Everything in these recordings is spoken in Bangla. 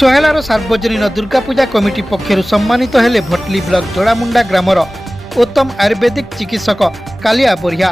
সোহেলার সার্বজনীন দুর্গাপূজা কমিটি পক্ষর সম্মানিত হলে ভটলি ব্লক জোড়ামুন্ডা গ্রামর উত্তম আয়ুর্বেদিক চিকিৎসক কালিয়া বরিয়া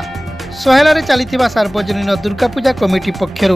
সোহেলার চাল সার্বজনীন দুর্গাপূজা কমিটি পক্ষর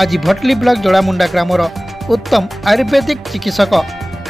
আজ ভটলি ব্লক জোড়ামুন্ডা গ্রামর উত্তম আয়ুর্বেদিক চিকিৎসক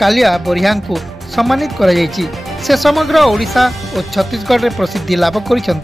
কালিয়া বরিয়াঙ্কু সম্মানিত করা যাইছি সে সমগ্র ওড়িশা ও ছত্তিশগড়ে প্রসিদ্ধি লাভ করেছেন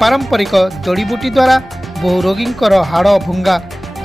পারম্পরিক জড়িবুটি দ্বারা বহু রোগীঙ্কর হাড় ভুঙ্গা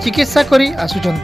চিকিৎসা করে আসুচার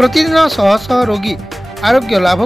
प्रतिदिन रोगी आरोग्य लाभ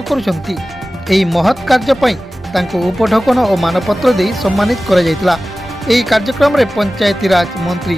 कार्जकन ओ मापत्र सम्मानित गराइला कार्यक्रम कार्यक्रमले पञ्चायती राज मन्त्री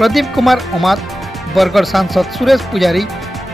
प्रदीप कुमार अमात बर्गर सांसद सुरेश पूजा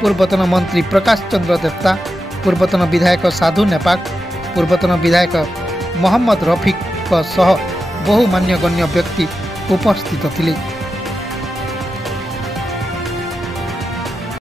पूर्वतन मन्त्री प्रकाश चंद्र देव्ता पूर्वतन विधायक साधु नेपाक पूर्वतन विधायक महम्मद रफिकको सह बहु गण्य व्यक्ति उपस्थित थि